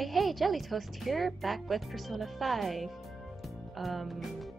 Hey, hey, Jelly Toast here, back with Persona 5. Um,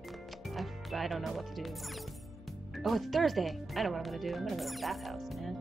I, I don't know what to do. Oh, it's Thursday. I know what I'm gonna do. I'm gonna go to the bathhouse, man.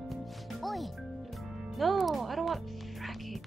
Oi. No, I don't want. Fracky.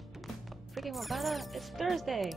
Freaking Morgana, it's Thursday.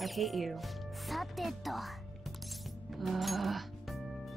I hate you. Uh,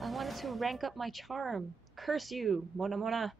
I wanted to rank up my charm. Curse you, Mona Mona.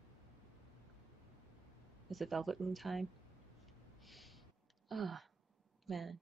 Is it Velvet Room time? Oh, man.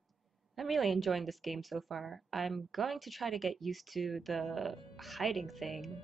I'm really enjoying this game so far. I'm going to try to get used to the hiding thing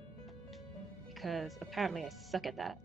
because apparently I suck at that.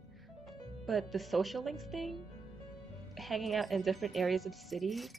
But the social links thing, hanging out in different areas of the city,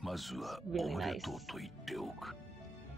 really nice.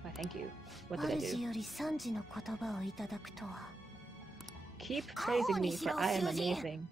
Why, thank you. What did I do? Keep praising me for I am amazing.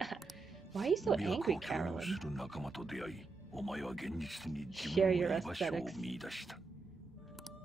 Why are you so angry, Caroline? お前は現実に自分の居場所を見出した。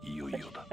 いよいよだ。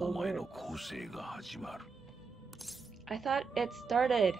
お前の構成が始まる。I thought it started.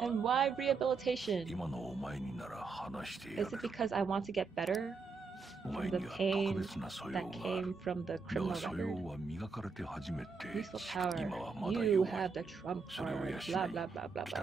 And why rehabilitation? Is it because I want to get better? The pain that came from the criminal record. Useful power. You have the trump card. Blah blah blah blah blah.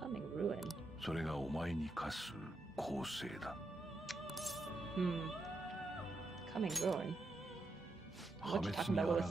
Coming ruin. それがお前に課す構成だ Hmm. Coming ruin. 破滅に抗う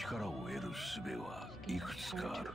力を得る術はいくつかある.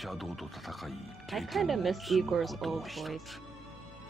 シャドウと戦い I kinda を miss Igor's old voice.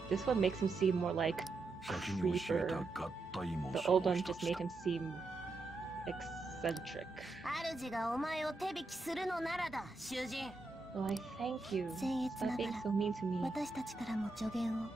This one makes him seem more like 先に教えた creeper. 合体も the old one 一 just つ made だ him seem eccentric. 主がお前を手引きするのならだ、囚人。Well, I thank you. 僭越 Stop なが being ら so mean to me. 私たちからも助言を。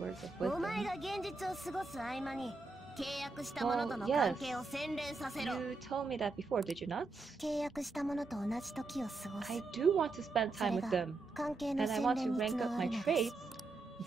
Words of お前 wisdom. が現実を過ごす合間に契約した者との Well, yes. 関係を洗練させろ。 You told me that before, did you not? 契約した者と同じ時を過ごす I。do want to spend time with them, 関係の and I 洗 want 練 to につ rank な up が my るので traits, す。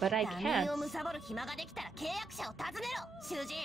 but I 他人を can't. 貪る暇ができたら契約者を訪ねろ、囚人。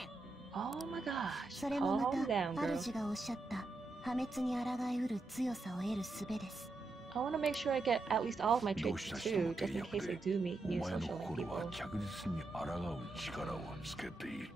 Oh my gosh. それもま Calm た down, girl. 主がおっしゃった 破滅に抗いうる強さを得る術です。I want to make sure I get at least all of my どう traits した人の too, just in 契 case I do meet お new 前の social link 心は people. 着実に抗う力をつけている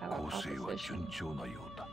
Power 構成は opposition. 順調なようだ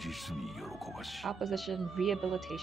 実に喜ばしい Opposition, rehabilitation.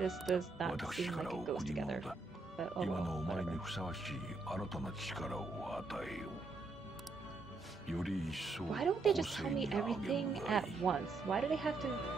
This does not 私 seem か like ら it goes together. だ But oh 今のお前に.ふさわしい新たな力を与えようより一層 Why don't they just 構 tell 成 me everything at once? Why do they have to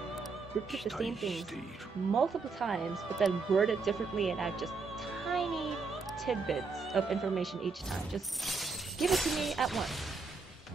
repeat the same thing multiple times, but then word it differently and add just tiny tidbits of information each time. Just give it to me at once.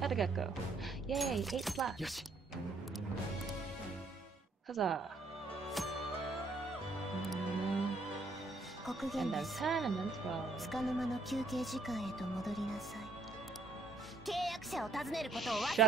At a go Yay, eight slots. Yes. Huzzah. And then 10 and then 12.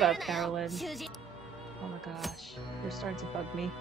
up, Caroline. Oh my gosh. You're starting to bug me.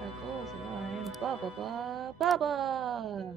Our goals align. Blah blah blah blah blah.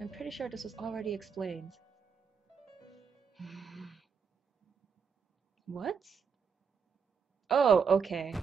I'm pretty sure this was already explained. what? Oh, okay.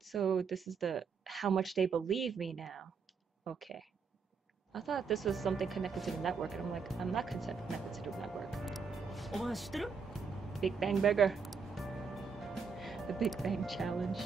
So this is the how much they believe me now. Okay. I thought this was something connected to the network, and I'm like, I'm not connected to the network. Oh, Big Bang Burger. The Big Bang Challenge.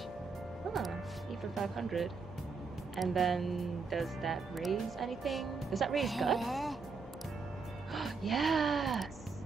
Huh, ah, eat for 500. And then, does that raise anything? Does that raise good? yes!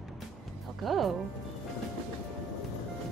I'll go.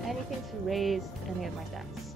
Anything to raise any of my stats.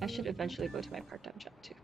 I should eventually go to my part-time job too.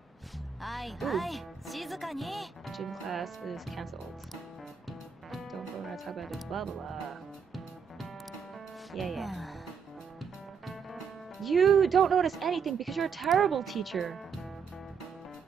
Ooh. Gym class is cancelled. Don't go around talking about this blah blah. Yeah, yeah. You don't notice anything because you're a terrible teacher.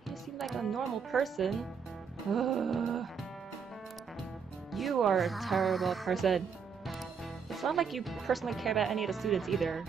You seem like a normal person. Ugh. You are a terrible person. It's not like you personally care about any of the students either.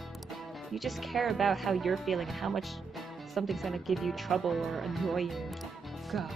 You just care about how you're feeling and how much something's gonna give you trouble or annoy you. Gosh.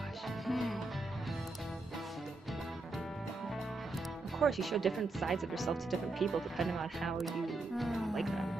course you show different sides of yourself to different people depending on how you mm. like them.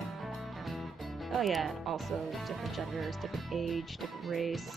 Oh yeah and also different genders different age different race.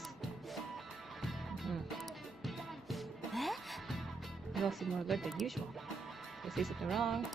Mm. you're also more alert than usual. You say something wrong.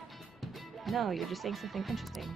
No you're just saying something interesting.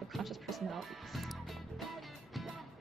Subconscious personalities.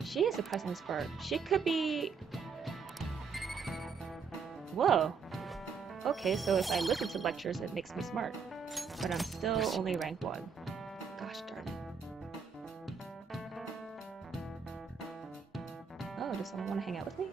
She is a presence for she could be Whoa. Okay, so if I listen to lectures, it makes me smart. But I'm still only rank 1. Gosh darn it. Oh, does someone want to hang out with me?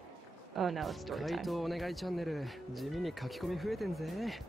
Oh no, it's story 回 time. 答お願いチャンネル地味に書き込み増えてんぜ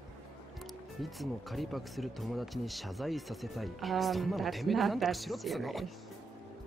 いつも仮パクする友達に謝罪させたい、そ Um, んなの that's てめえでな not んとか that しろっつうの serious.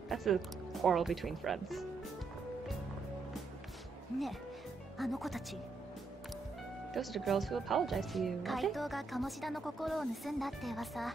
That's a quarrel between friends. ねえあの子たち Those are the girls who apologize to you, 怪 aren't 盗が鴨志田の心を盗んだって噂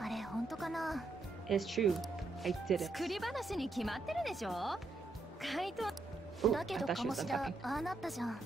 あれ本当かな they? It's true. I did it. 作り話に決まってるでしょ怪盗 Ooh, だけ I ど thought she 鴨 was 志 done 田 talking. ああなったじゃん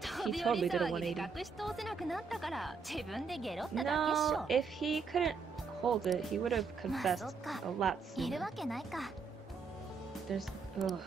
飛び降り騒ぎで隠し通せなくなったから自分でゲロっただけっし No, ょ if he couldn't hold it, he would have まあ confessed そっか a lot いる sooner. わけないか There's. Ugh.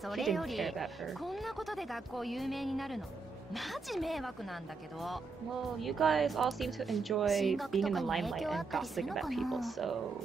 そ He れよ didn't り care about her. こんなことで学校有名になるの マジ迷惑なんだけど Well, you guys all seem to enjoy being in と the limelight and gossiping の about か people, な so.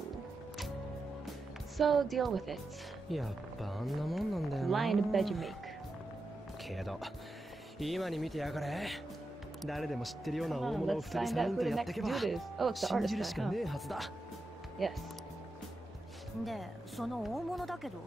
So deal with it. やっぱあんなもんなんだよな Line bed you make. けど今に見てやがれ誰でも知ってるような大物を let's 2 find 人 out 3 who 人 the とやってけば. Oh, the 信じるしか?ねえはずだ Yes. でその大物だけど.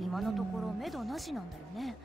今のところ.目処なしなんだよね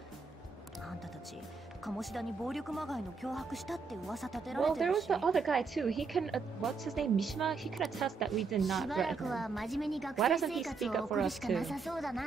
あんたたち鴨志田に暴力まがいの脅迫したって噂立てられ Well, て there る was し the other guy too. He can. Uh, what's his name? Mishima. He can attest that we did し not ばら threaten くは him. 真面目に学 Why 生 doesn't he 生活 speak を up 送 for る us しかなさそうだな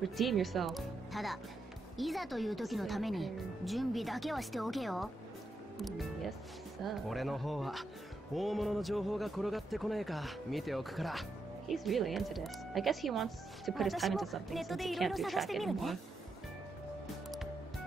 Redeem yourself. ただいざという時のために準備だけはしておけよ Yes, sir. 俺の方は大物の情報が転がってこねえか見ておくから He's really into this. I guess he wants to put his time into something ネット since で he いろい can't ろ do 探し track てみる anymore.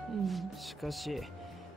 ね Hmm. しかし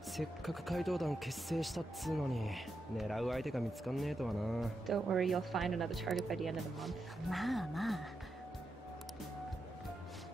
せっかく怪盗団結成したっつうのに狙う相手が見つかんねえとはな Don't worry, you'll find another target by the end of the month. まあまあ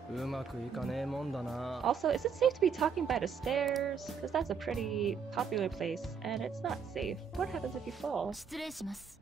うまくいかねえもんだな Also, is it safe to be talking by the stairs? Because that's a pretty popular place, and it's not safe. What happens if you fall? 失礼します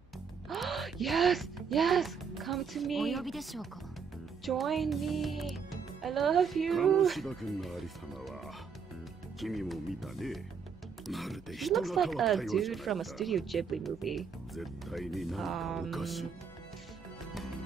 yes, yes, come to お me, 呼びでしょうか join me. I love you. She looks like a dude from a Studio Ghibli movie. Um,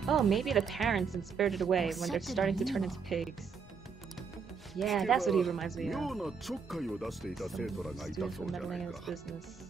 oh, maybe the parents in Spirited Away when they're starting to turn into pigs. Yeah, that's what he reminds me of. Some dude from Meadowland's business.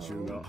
So...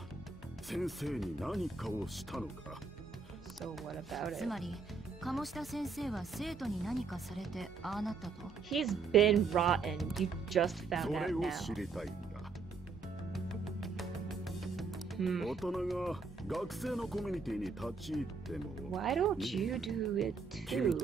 so what about it? 鴨志田先生は生徒に何かされてああなったと？He's been rotten. You just そ found れ out を now. 知りたいんだ Hmm. 大人が学生のコミュニティに立ち入っても Why don't you do it too?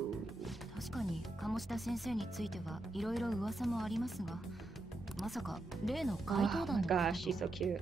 確かに鴨志田先生についてはいろいろ噂もありますがまさか例の Oh 怪盗団の gosh, she's so cute.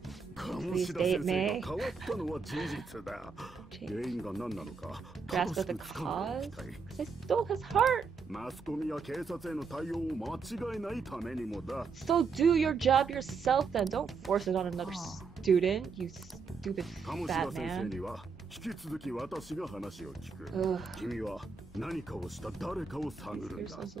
鴨志田先生が 変わったのは事実だ Jake. 原因が何なのか Grasp 正 at し the くつかんでお cause? きたい 'Cause I stole his heart. マスコミや警察への対応を間違えないためにもだ So do your job yourself then. Don't force it on another Oh. student, you stupid 鴨志 fat 田先生 man. には引き続き私が話を聞く Ugh. 君は何かをした誰かを探るん You're だ so,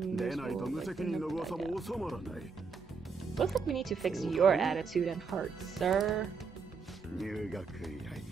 so でないと miserable, 無 like 責 in 任 a の噂 bad も収まらない Looks like we need to fix your attitude and heart, sir. 入学以来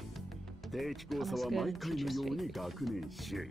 定期講座は毎回のように学年首位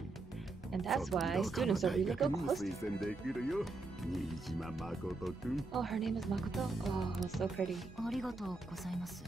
And that's why students don't really go にも close. 推薦できるよ新島誠君 Oh, her name is Makoto? Oh, so pretty. ありがとうございます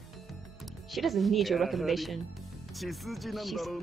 She doesn't need your recommendation. She's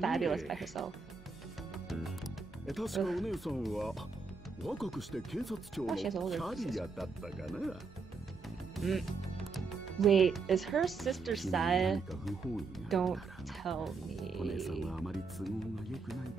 fabulous by ね herself. え確かお姉さんは若くして警察庁の Oh, キャリアだったかな Mm. Wait, is her sister Saya? Don't tell me.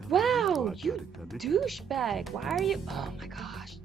Wow, you douchebag! Why are you? Oh my gosh!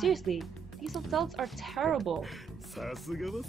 Seriously, these adults are terrible.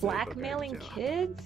Blackmailing kids,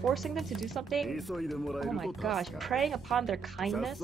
forcing them to do something. Oh my gosh! Preying upon their kindness.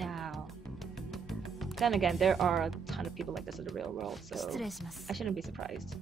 Wow. Then again, there are a ton of people like this in the real world, so I shouldn't be surprised.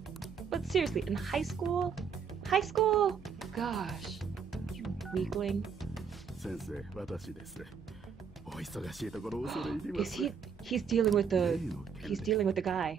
But seriously, in high school? High school? Gosh. You weakling. 先生私ですお忙しいところ恐れ入りま Is す he he's dealing with 例 the の件 he's で dealing with the guy.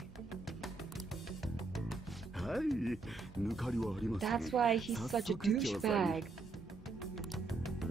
はい抜かりはありません That's why he's 早 such a 速調査に douchebag.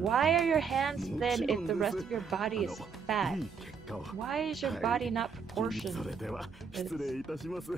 Why are your hands thin if the rest of your あ body の is fat? いい結果を Why is your はい body not そ proportioned? れでは失礼いたします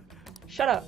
Shut up.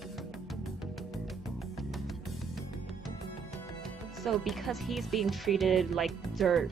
So because he's being treated like dirt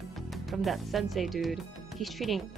from that sensei dude, he's treating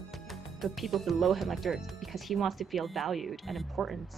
the people below him like dirt because he wants to feel valued and important.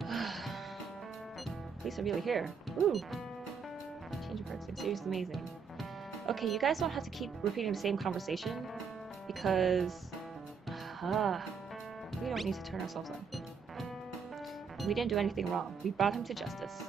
Are really here. Ooh. Change of heart seriously amazing. Okay, you guys don't have to keep repeating the same conversation because ah, we don't need to turn ourselves on. We didn't do anything wrong. We brought him to justice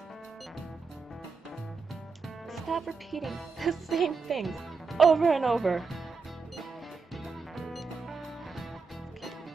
stop repeating the same things over and over.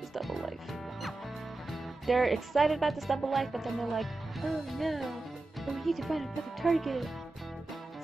This double life. They're excited about this double life, but then they're like, oh no, we need to find another target.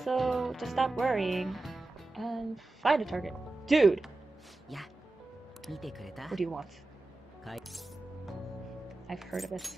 So just stop worrying and find a target. Dude! Yeah. What do you want? I've heard of it.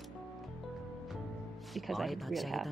Because I really have.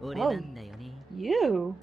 たの俺なんだよね You?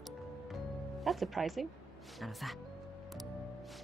That's surprising. あのさ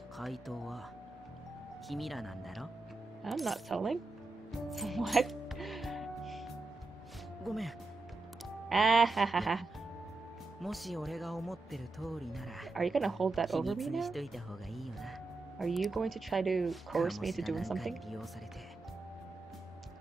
回答は君らなんだろ I'm not telling. What? ごめん Ah ha ha ha. もし俺が思ってる通りな Are you gonna hold ら that 秘 over 密 me に now? しといた方がいいよな Are you going to try to coerce me into doing 鴨志田なんか something? に利用されて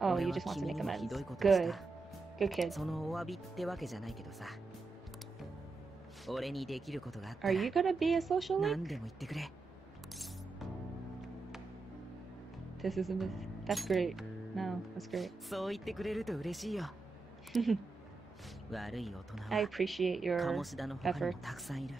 Oh, 俺 you は just want to 君 make にも amends. ひどいことをし Good. た Good kid. そのお詫びってわけじゃないけどさ俺にできることがあった Are ら you gonna be a social link? 何でも言ってくれ This is a myth. That's great. No, that's great. そう言ってくれると嬉しいよ悪い大 I 人 appreciate は your 鴨志田の他にも efforts. たくさんいる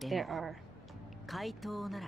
で There も are. 回答なら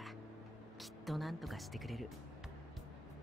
きっと何とかしてくれる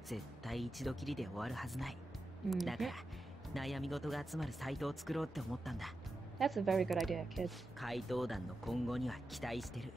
絶対一度きりで終わるはずない Mhm. だから 悩み事が集まるサイトを作ろうって思ったんだ。回答団の今後には期待してる。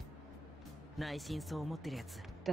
内心そう思ってるやつ。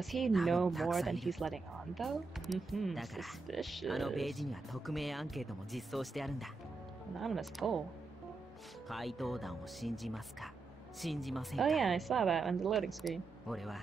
だから、あのページには匿名アンケートも実装してあるんだ。回答団を信じますか？信じません俺は、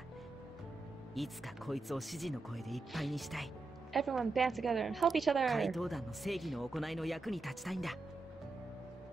いつかこいつを指示の声でいっぱいにしたい。Everyone band together and help each 回 other. 答団の正義の行いの役に立ちたいんだ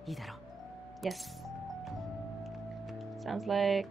いいだろ Yes. Sounds like,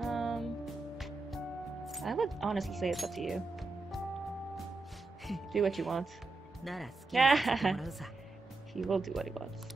um, I would honestly say it's up to you. do what you want. なら好きにさせてもらうさ He will do what he wants.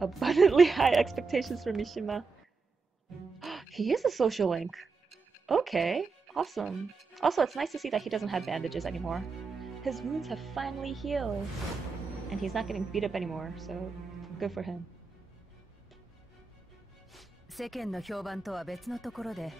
Abundantly high expectations for Mishima. he is a social link. Okay, awesome. Also, it's nice to see that he doesn't have bandages anymore. His wounds have finally healed. And he's not getting beat up anymore, so good for him. 世間の評判とは別のところで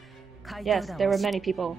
怪盗 Yes, 団 there を were し many people.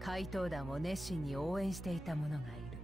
怪盗団を熱心に応援していた者がいる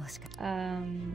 もしか Um,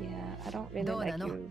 yeah, I don't really like Dona, no? you.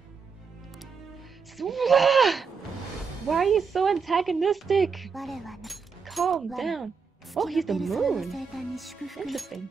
Why are you so antagonistic? Calm down. Oh, he's the moon. Interesting.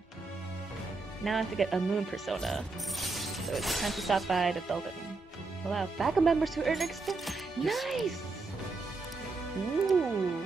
Now I have to get a moon persona. So it's time to stop by the Dolphin. Allow faculty members to earn extra. Nice! Ooh.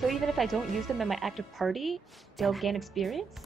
So even if I don't use them in my active party, they'll gain experience?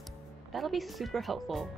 That'll be super helpful.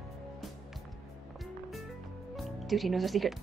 Duty knows our secret.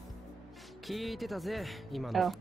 Oh,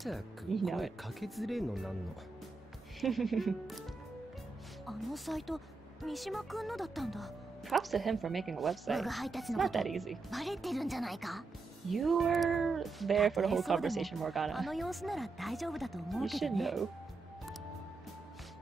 you know it. あのサイト三島くんのだったんだ Props to him for making a website. It's not that easy. You were there for the whole conversation, Morgana. You should know.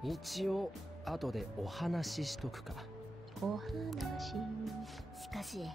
一応後でお話ししとくかお話しかし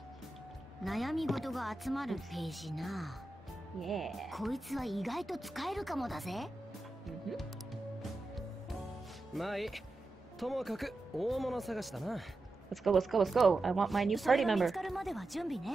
悩み事が集まるページな、yeah. こいつは意外と使えるかもだぜ、mm hmm. まあいいともかく大物探しだな。Let's go, let's go, let's go. I want my new party member.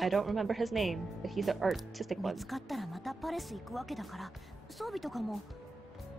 I don't remember his name, but he's the artistic one.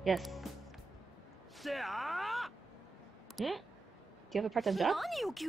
Yes. Hmm? Do you have a part time job?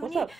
What's up?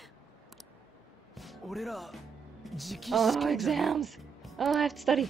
Oh, exams! Oh, I have to study.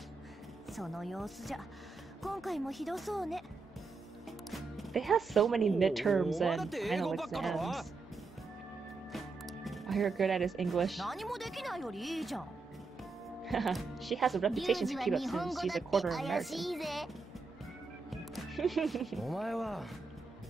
その様子じゃ今回もひどそうね。They have so many Oh, midterms what and the final hell, Bakara? exams. All you're good at is English. 何もできないよりいいじゃん she has a リュ reputation ウジ to は keep up 日本 since 語 she's だ a って quarter 怪 American. しいぜお前は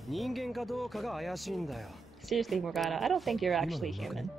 人間かどうかが怪しいんだよ Seriously, Morgana, I don't think you're actually human.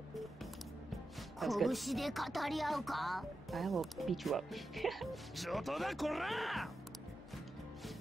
That's good. 拳で語り合うか I will beat you up. 上等だこら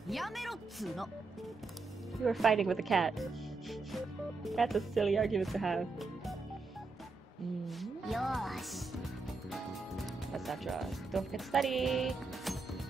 やめろっつうの You were fighting with a cat. That's a silly argument to have. Mm, よーし let's not draw. Don't forget to study.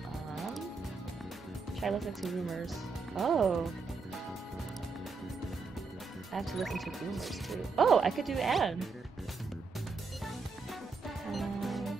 Um, try listening to rumors. Oh. I have to listen to rumors too. Oh, I could do Anne. Um,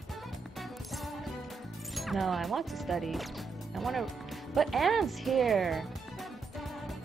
no, I want to study. I want to. But Anne's here.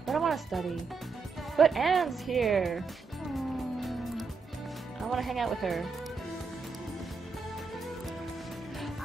I want to study. But Anne's here. I want to hang out with her.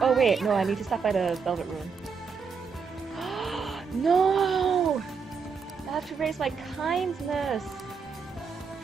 Oh wait, no, I need to stop by the Velvet Room. no! I have to raise my kindness.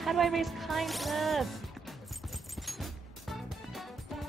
How do I raise kindness?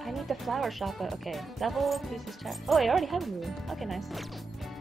I need the flower shop, but okay. Devil increases chat. Oh, I already have a room. Okay, nice.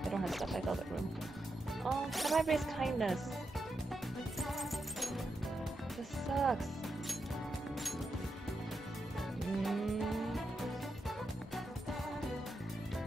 I don't have stuff by Velvet Room. Oh, do I raise kindness? This sucks. Mm.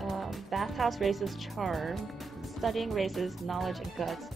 Um, bathhouse raises charm. Studying raises knowledge and guts.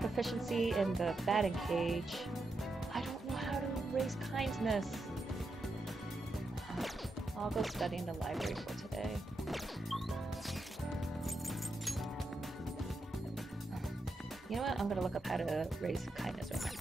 Proficiency in the batting cage. I don't know how to raise kindness. I'll go study in the library for today. You know what? I'm gonna look up how to raise kindness right now.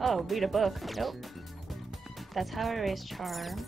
Oh, read a book. Nope. That's how I raise charm.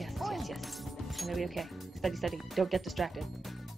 Yes, yes, yes. I'm gonna be okay. Study, study. Don't get distracted.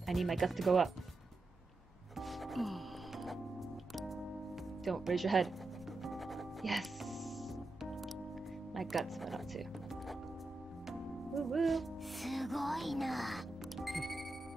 I need my guts to go up. Don't raise your head. Yes. My guts went on too. Woo woo.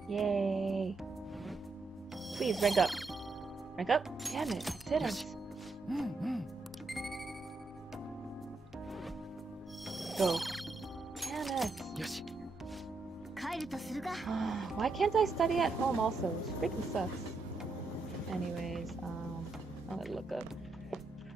Yay. Please rank up. Rank up? Damn it, I didn't. Go. Damn it. Ah, why can't I study at home also? Which freaking sucks. Anyways, um, I'll look up.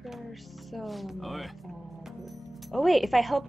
Persona. Oh, oh wait, if I help...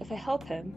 If I help him,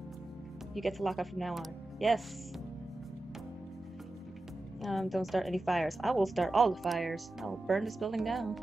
you get to lock up from now on. Yes. Um, don't start any fires. I will start all the fires. I will burn this building down.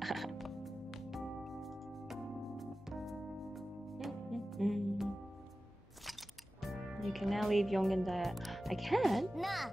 you can now leave Dia. I can? なあ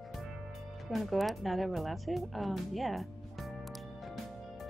You wanna go out now that we're allowed to? Um, yeah.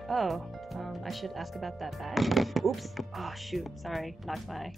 Oh, um, I should ask about that bag. Oops. Oh, shoot. Sorry. Knocked my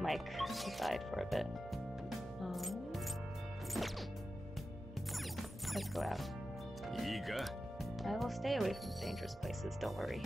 Mike, aside for a bit. Um, let's go out. I will stay away from dangerous places, don't worry.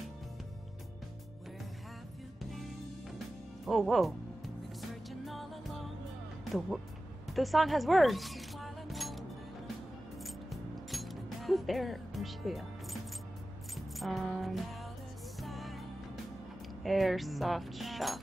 Oh, whoa. The, the song has words! Who's there in Shibuya? Um... Airsoft shop.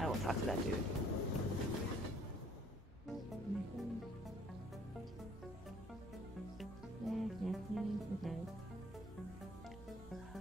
I will talk to that dude.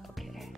Okay.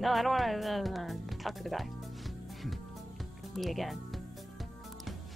No, I don't want to uh, talk to the guy. Me again.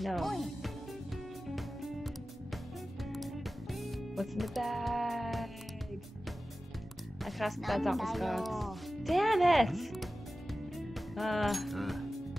No. What's in the bag? I cast that out Damn it! Uh,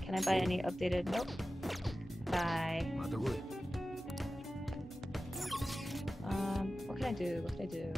can I buy any updated? Nope. Bye. Um, what can I do? What can I do?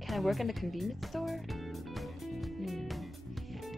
Can I work in the convenience store? Hmm.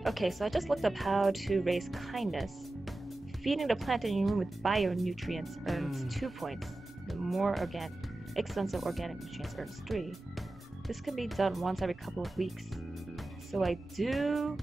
Okay, so I just looked up how to raise kindness. Feeding the plant in your room with bio nutrients earns mm. two points. The more organic, expensive organic nutrients earns three. This can be done once every couple of weeks. So I do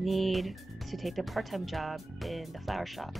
need to take the part-time job in the flower shop.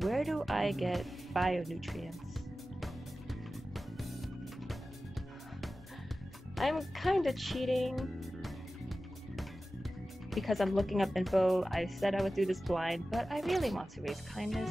Where do I get bionutrients? I'm kind of cheating because I'm looking up info. I said I would do this blind, but I really want to raise kindness.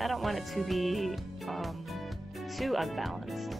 I don't want it to be um, too unbalanced.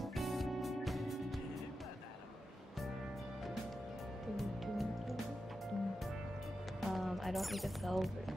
Need a velvet.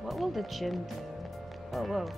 What will the gym do? Oh, whoa.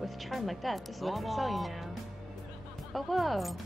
With charm like that, this is what I can sell you now. Oh, whoa.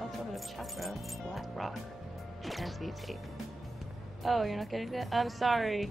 Ultimate chakra, black rock, transmutate. Oh, you're not getting that? I'm sorry.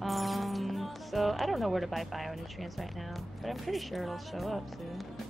Um, so I don't know where to buy bio nutrients right now, but I'm pretty sure it'll show up soon.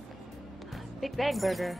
Big Bang Burger.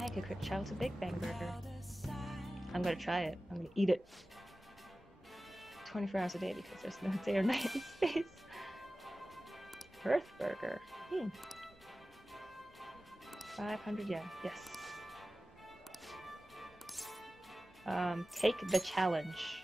I could quick chow to Big Bang Burger. I'm gonna try it. I'm gonna eat it. 24 hours a day because there's no day or night in space. Earth Burger. Hmm. 500 yen. Yes. Um, take the challenge.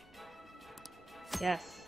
Yes.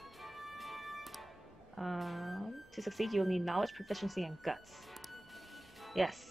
Um, to succeed, you will need knowledge, proficiency, and guts. Yes.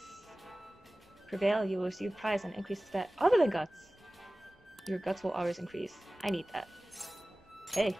Prevail, you will receive prize and increase stat other than guts. Your guts will always increase. I need that. Hey.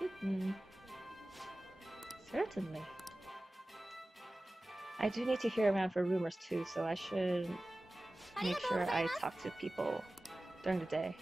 Mhm. Certainly. I do need to hear around for rumors too, so I should make sure I talk to people during the day.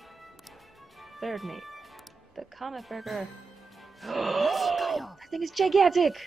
Third mate. The Comet Burger. that thing is gigantic!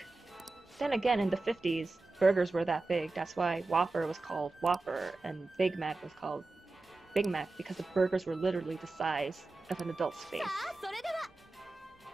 then again, in the 50s, burgers were that big. That's why Whopper was called Whopper and Big Mac was called Big Mac because the burgers were literally the size of an adult's face.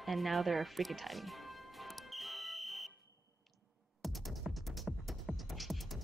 And now they're freaking tiny.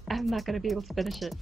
I'm not gonna be able to finish it.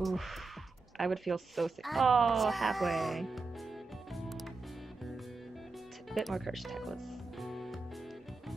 Oof. I would feel so sick. Oh, halfway. Bit more courage, Teclas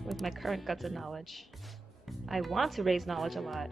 with my current guts of knowledge. I want to raise knowledge a lot.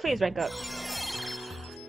Please rank up.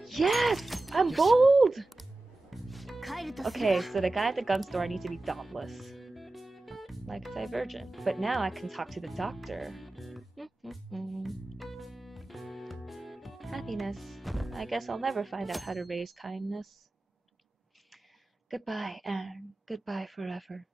Yes! I'm bold! Okay, so the guy at the gun store needs to be dauntless. Like Divergent. But now I can talk to the doctor. Happiness. I guess I'll never find out how to raise kindness. Goodbye, Anne. Goodbye forever.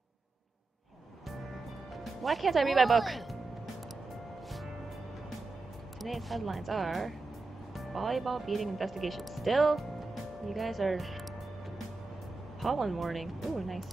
Why can't I read my book? Today's headlines are volleyball beating investigation. Still, you guys are pollen warning. Ooh, nice.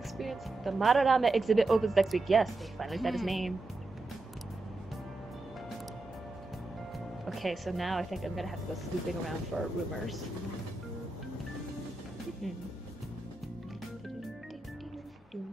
Experience the Madarame exhibit opens next week. Yes, they finally said his hmm. name. Okay, so now I think I'm gonna have to go snooping around for rumors. Mm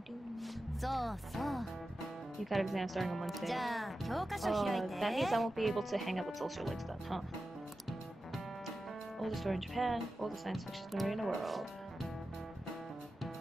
-hmm so You got exams starting on Wednesday. Uh, that means I won't be able to hang out with social legs then, huh? Oldest store in Japan, oldest science fiction story in the world.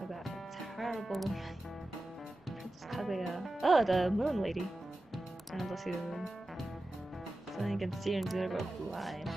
About a terrible Princess Kaguya. Oh, the moon lady. And let's see the moon. So I can see her and zero blind.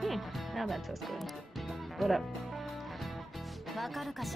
Hmm, now that tastes good. What up?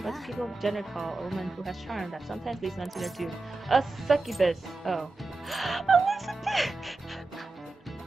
Let's keep up call a woman who has charm that sometimes leads men to their doom. A succubus! Oh. Elizabeth!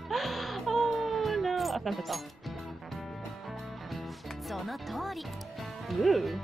oh no. I this all. So off. Ooh.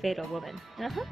Fatal woman. Uh-huh.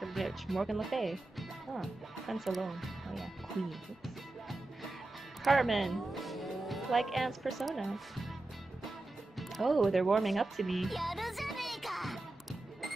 The rich Morgan Le Fay. Oh, Prince alone. Oh yeah, queen. Oops. Carmen! Like Anne's persona. Oh, they're warming up to me.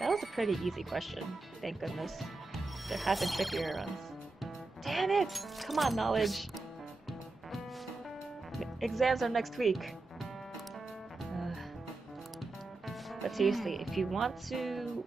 That was a pretty easy question. Thank goodness. There have been trickier ones. Damn it! Come on, knowledge. Exams are next week. Uh, but seriously, if you want to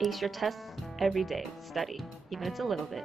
ace your tests every day, study, even if it's a little bit.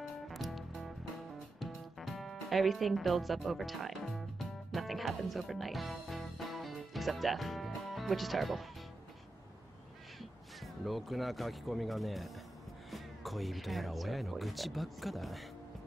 Everything builds up over time. Nothing happens overnight. Except death, which is terrible. ろくな書き込みがね恋人やら親への愚痴ばっかだ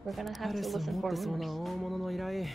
We're gonna have to listen 持っ for てそうな rumors. 大物の依頼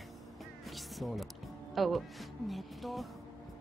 来そうな Oh, ネット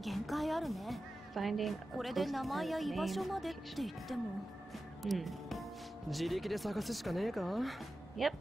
限界あるね finding これで名前や居場所までって.言っても Hmm. 自力で探すしかねえか？Yep.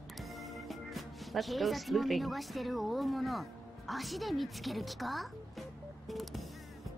Let's 警 go 察も見 sleuthing. 逃してる大物足で見つける気か？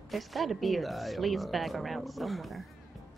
There's gotta be a sleaze bag around somewhere.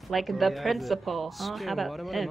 Like the principal, huh? How about him?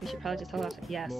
We should probably just hold off. Yes.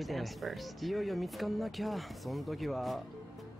Exams first.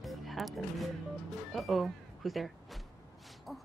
What happened? Uh oh. Who's there? Oh.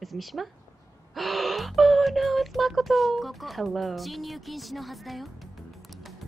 Is Mishima? oh no, it's Makoto! Hello.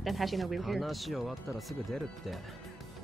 Then how do you know we were here?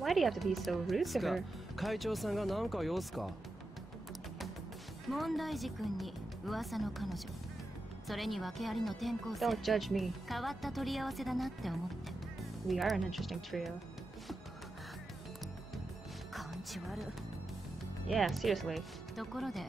話終わったらすぐ出るって Why do you have to be so rude つ to か her? 会長さんが何か用すか問題児くんに噂の彼女それに訳ありの転校生 Don't judge me. 変わった取り合わせだなって思って We are an interesting trio. 感じ悪 Yeah, seriously. ところで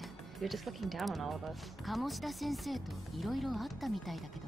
You're just looking down on all of us. 鴨志田先生といろいろあったみたいだけど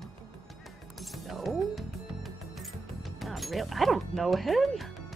No? Not real. I don't know him.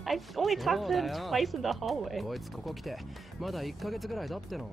I only talked to him そうだよ。 twice in the hallway. こいつここ来てまだ1ヶ月ぐらいだっての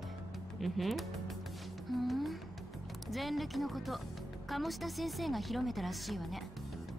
Mm-hmm. ふん前歴のこと鴨志田先生が広めたらしいわね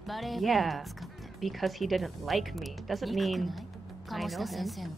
バレエ部員を Yeah. 使って Because he didn't like me doesn't 憎く mean ない鴨志田先生のこ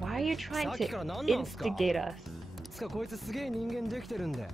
と why are you trying さっきから to 何なんすか instigate us? つかこいつすげえ人間できてるんで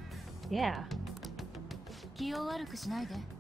Yeah. 気を悪くしないで鴨志田先生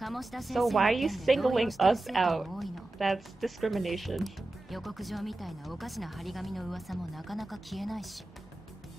So の why are you 件で動揺 singling してる us 生徒が out? 多いの That's discrimination. 予告状みたいなおかしな張り紙の噂もなかなか消えないし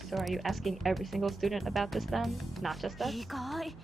So are you asking every single student about this then? Not just us? いいかい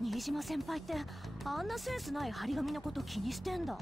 新島先輩ってあんなセンスない張り紙のこと気にしてんだ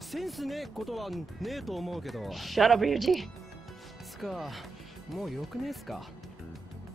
センスねえことはねえと思うけど Shut up, Ryuji. つかもうよくねえっすか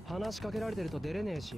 話しかけられてると出れねえし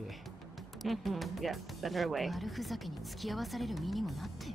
Mm-hmm. Yes, send her away. 悪ふざけに付き合わされる身にもなってよ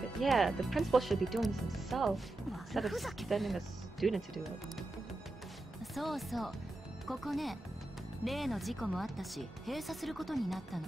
But yeah, the principal should be doing this himself 悪 instead of ふざけ sending a student to do it. そうそうここね例の事故もあったし閉鎖することになったの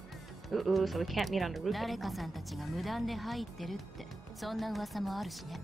Ooh, ooh, so we can't meet on the roof 誰 anymore. かさんたちが無断で入ってるってそんな噂もあるしね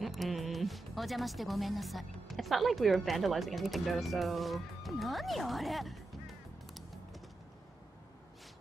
Mm-mm. お邪魔してごめんなさい It's not like we were vandalizing anything though, so 何あれ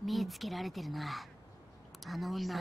目つけられてるなあの女.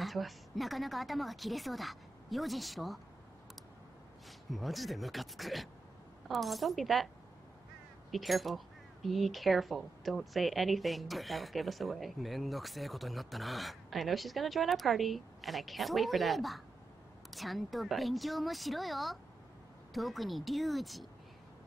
なかなか頭が切れそうだ用心しろマジでムカつく Oh, don't be that. Be careful. Be careful. Don't say anything that will give us away. めんどくせえことになったな I know she's gonna join our party, and I can't そう wait い for え that. ばちゃんと勉強もしろよ特に龍二知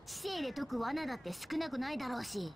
性で解く罠だって少なくないだろうし.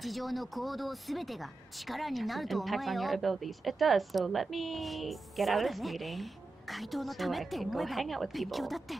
日常の行動すべてが力になると思え on your よ abilities. It does, so let me get out of this meeting. 怪盗のた So め I って can 思 go えば hang out with 勉 people. 強だって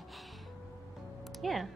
Yeah.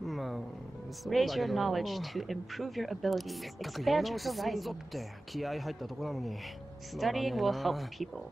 まあそうだ Raise け your ど knowledge to improve your せ abilities. っかく Expand 世 your 直しすんぞ horizons. って気合入ったとこなのに Studying will help people.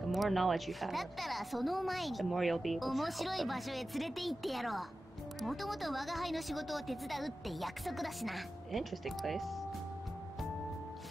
The more knowledge you だ have, ったらその前に the more you'll be able to 面 help 白い them. 場所へ連れて行ってやろうもともと我が輩の仕事を手伝うって約束だしな Interesting place.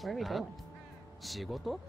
Where are we going? 仕事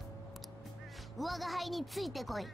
我が輩についてこい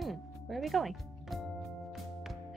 Hmm, where are we going?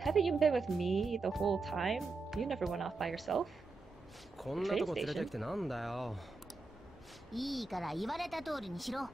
Haven't you been with me the whole time? You never went off by yourself. こんなとこ連れてきてなんだよいいから言われた通りにしろ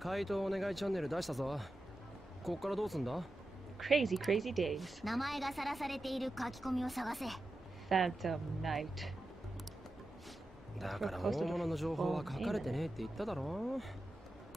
回答お願いチャンネル出したぞこっからどうすんだ Crazy, crazy days. 名前がさらされている書き込みを探せ Phantom Night. だから大物の情報は書かれてねえって言っただろ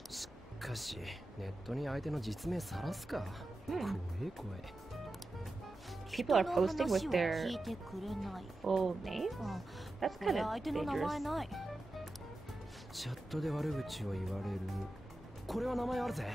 しっかしネットに相手の実名さらすか、Hmm. 怖え怖え People are posting 話 with は their 聞いてくれない full name? あ That's kind of dangerous. ないチャットで悪口を言われるこれは名前あるぜ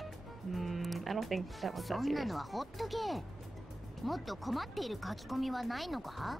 Mm, I don't think that one's そ that んな serious. のはほっとけもっと困っている書き込みはないのか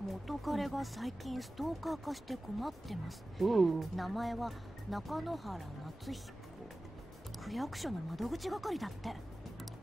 元彼が最近ストーカー化して困ってます Ooh. 名前は中野原夏彦区役所の窓口係だって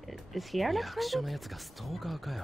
I- Is he our next 役 friend? 所のやつがストーカーかよ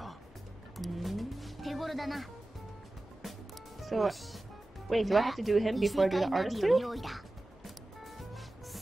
Mm. 手頃だな So, wait, do I have to do him 異 before 世 I do 界 the ナ artist ビ too?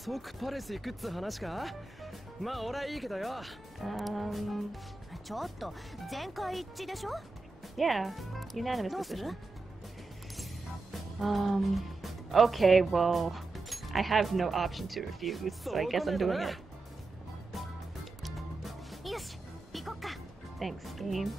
を用意だ即パレス行くっつう話かまあ俺はいいけどよ Um, ちょっと全会一致でしょ yeah, unanimous どうする decision. Um, okay, well, I have no option to refuse, so I guess I'm doing it. よし行こっか Thanks, game.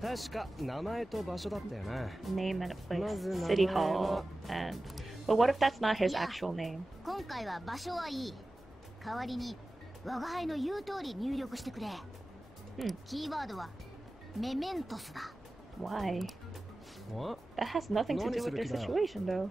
確か名前と場所だったよな Name and a place. Mazu City namae Hall. wa- And. But what if that's not his Yeah. actual name? 今回は場所はいい代わりに我が輩の言う通り入力してくれ、うんキーワードはメメントスだ Why? お That has nothing to Nani do with their する気だよ？ situation, though.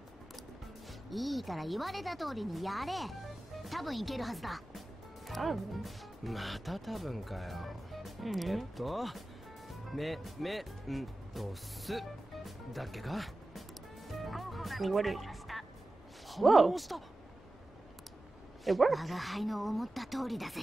いいから言われた通りにやれ多分いけるはずだ Town. また多分かよ Mm. えっとめめんとすだっけか What did 反 Whoa 応した it 我 worked? が輩の思った通りだぜ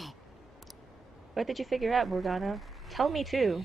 What did you figure out, Morgana? Tell me too.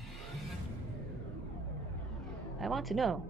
I want to know.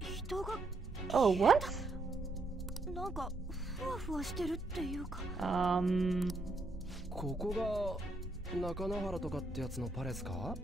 人が Oh, what? なんかふわふわしてるっていうか Um, ここが中野原とかってやつのパレスか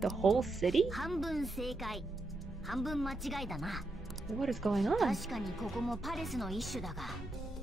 the whole city? 半分正解半分間違いだな What is going on? 確かにここもパレスの一種だが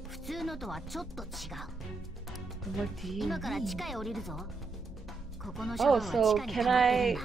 普通のとはちょっと違う What do you 今から mean? 地下へ降りるぞここの車道は Oh, 地 so 下に can 溜まってるん I だ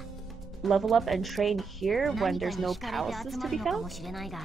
level up and train here 何 when か there's に no 惹かれ palaces て集 to ま be るのか found? もしれないが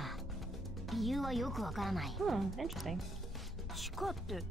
理由はよくわからない Hmm, interesting. 地下って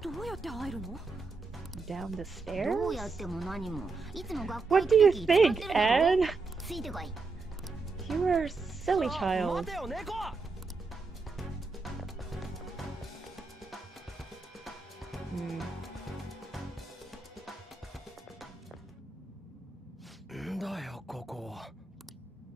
どうやって入るの down the stairs? What do you think, Ed? You are a silly child. Hmm.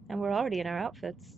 And we're already in our outfits.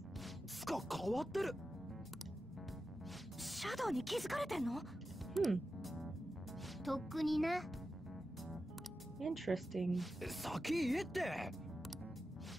Hmm. とっくにな interesting. 先言えって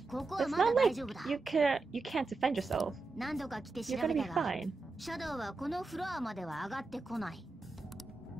ここは It's まだ not 大 like 丈夫だ you can you can't defend yourself. 何度か来て調 You're べ gonna た be が fine. シャドウはこのフロアまでは上がってこない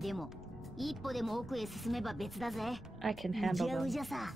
でも一歩でも奥へ進めば別だぜ I can う handle じゃう them. じゃさ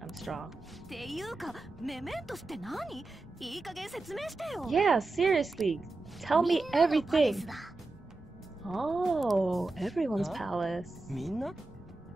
I'm strong. っていうかメメントスって何いい加減説明してよ Yeah, seriously. Tell み me んなのパレ everything. スだ Oh, everyone's Huh? palace. みんな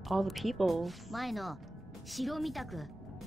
All the people's. 前の城みたく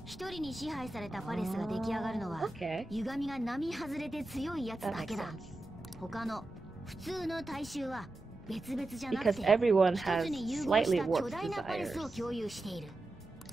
一人に支配されたパレスが出来上がるのは Okay, 歪みが並外れて強いやつ that だ makes けだ sense. 他の普通の大衆は別々じゃなく Because て everyone 一 has つに融合 slightly した巨 warped 大なパレスを desires. 共有している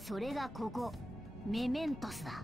それがここメメントスだ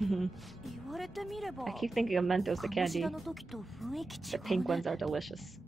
I 言われてみれば keep thinking of Mentos the 鴨志 candy. 田の時と雰囲気違 The う、 pink ね ones、are delicious.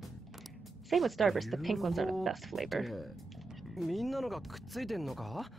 Same with Starburst, the pink ones are the best 融合 flavor. ってみんなのがくっついてんのか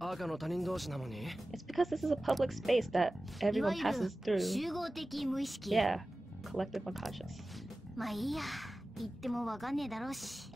赤の他人同士なのに It's because this is a public space that いわ everyone ゆる passes through. 集合的無意識 Yeah, collective unconscious. まあいいや言ってもわかんねえだろうし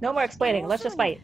No more explaining, let's just fight.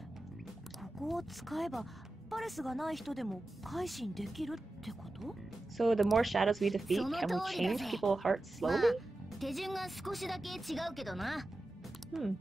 ここを使えばパレスがない人でも改心できるってこと So the more shadows we defeat, So can we no change dory people's hearts まあ slowly? 手順が少しだけ違うけどな Hmm.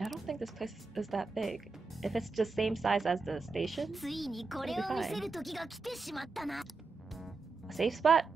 I don't think this place is that big. If it's just same size as the station, fine. A safe spot?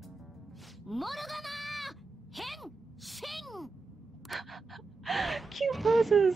Cute poses!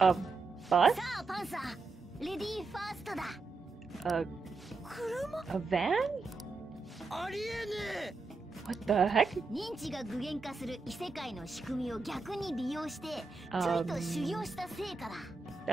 Um, a bus? A, a van? ありえね What the heck? 認知が具現化する異世界の仕組みを逆に利用してちょいと修行した成果だ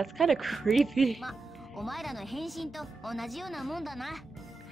That's kind of creepy. まお前らの変身と同じようなもんだな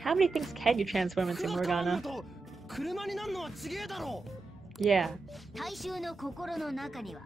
How many things can you transform え into 黒川 Morgana? と車になんのはちげえだろ Yeah. 大衆の心の中には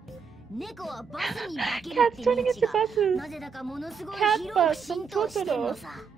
猫はバスに化ける Cat's って turning 認知 into が buses. なぜだかものすごい Cat 広 bus く浸透してるのさなんでバス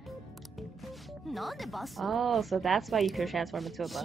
Oh, so that's why you could transform into a bus.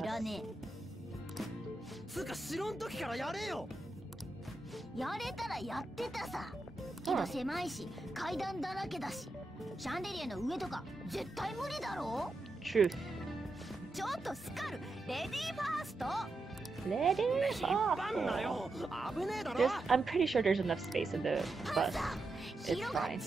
Huh. It I'm pretty sure there's enough space in the bus. It's fine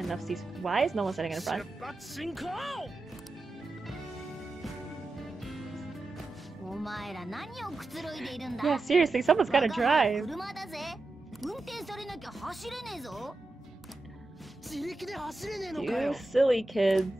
enough CC. Why is no one sitting in front? Yeah, seriously, someone's gotta drive. You silly kids.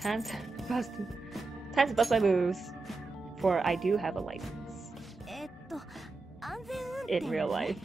Time to bust, time to bust my moves, for I do have a license. in real life.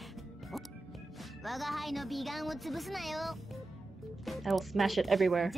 I will smash it everywhere.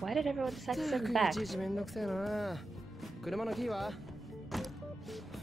Why did everyone decide to send back?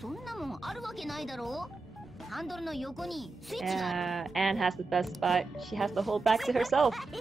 そんなもんあるわけないだろう And Ann has the best spot. She has to hold back to herself.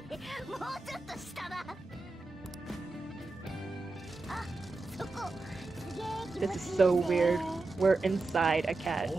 This is so weird. We're inside a cat.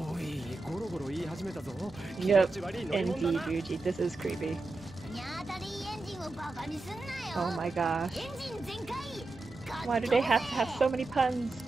Yep, indeed, Ryuji. This is creepy. Oh my gosh. Why do they have to have so many puns?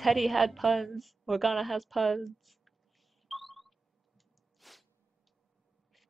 Teddie had puns. Morgana has puns.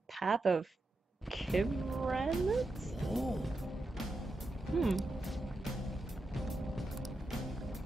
Path of Kimren? Hmm.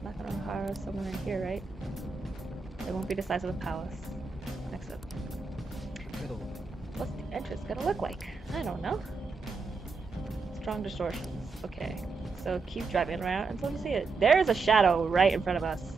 Nakanohara somewhere in here, right? It won't be the size of a palace. Next up. What's the entrance gonna look like? I don't know. Strong distortions. Okay. So keep driving around until you see it. There is a shadow right in front of us.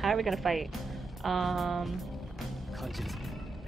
How are we gonna fight? Um.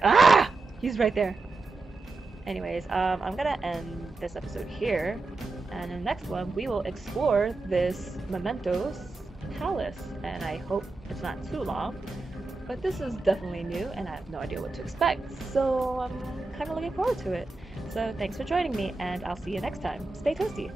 Ah! He's right there. Anyways, um, I'm gonna end this episode here, and in the next one we will explore this mementos palace, and I hope it's not too long. But this is definitely new, and I have no idea what to expect, so I'm kind of looking forward to it. So thanks for joining me, and I'll see you next time. Stay toasty.